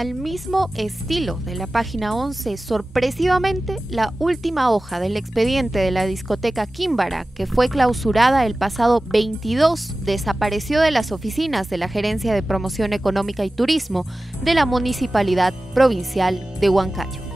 Al mismo estilo de la página 11, sorpresivamente, la última hoja del expediente de la discoteca Kimbara, que fue clausurada el pasado 22, desapareció de las oficinas de la Gerencia de Promoción Económica y Turismo de la Municipalidad Provincial de Huancayo.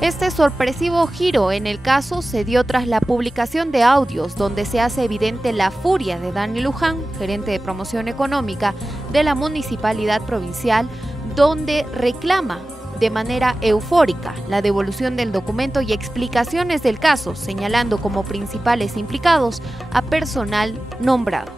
Este sorpresivo giro en el caso se dio tras la publicación de audios donde se hace evidente la furia de Dani Luján, gerente de promoción económica de la municipalidad provincial, donde reclama de manera eufórica la devolución del documento y explicaciones del caso, señalando como principales implicados a personal nombrado.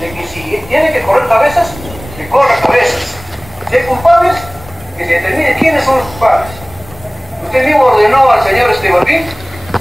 De que si tiene que correr cabezas, que corra cabezas. Determine quiénes son los culpables. Usted mismo ordenó al señor Estebatín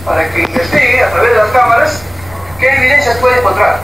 para que investigue a través de las cámaras qué evidencias puede encontrar.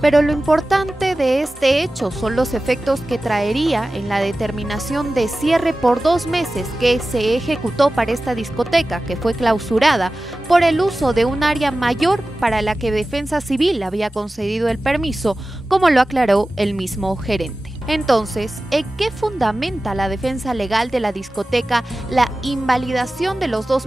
Pero lo importante de este hecho son los efectos que traería en la determinación de cierre por dos meses que se ejecutó para esta discoteca, que fue clausurada por el uso de un área mayor para la que Defensa Civil había concedido el permiso, como lo aclaró el mismo gerente. Entonces, ¿en qué fundamenta la defensa legal de la discoteca la invalidación de los dos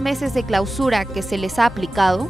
meses de clausura que se les ha aplicado?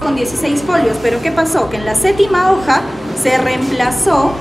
Con 16 folios, pero ¿qué pasó? Que en la séptima hoja se reemplazó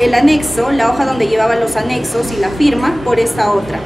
el anexo, la hoja donde llevaba los anexos y la firma, por esta otra.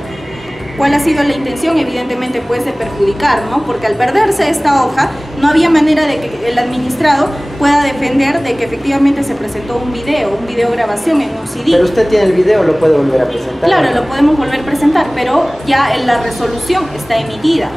¿Cuál ha sido la intención? Evidentemente pues de perjudicar, ¿no? Porque al perderse esta hoja no había manera de que el administrado pueda defender de que efectivamente se presentó un video, un video grabación en un CD. Pero usted tiene el video, lo puede volver a presentar. Claro, lo podemos volver a presentar, pero ya en la resolución está emitida.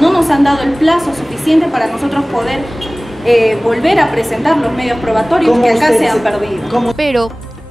No nos han dado el plazo suficiente para nosotros poder eh, volver a presentar los medios probatorios que acá se han perdido. Pero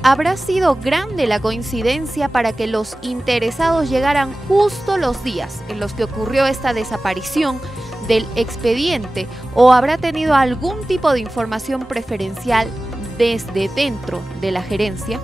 Habrá sido grande la coincidencia para que los interesados llegaran justo los días en los que ocurrió esta desaparición del expediente o habrá tenido algún tipo de información preferencial desde dentro de la gerencia.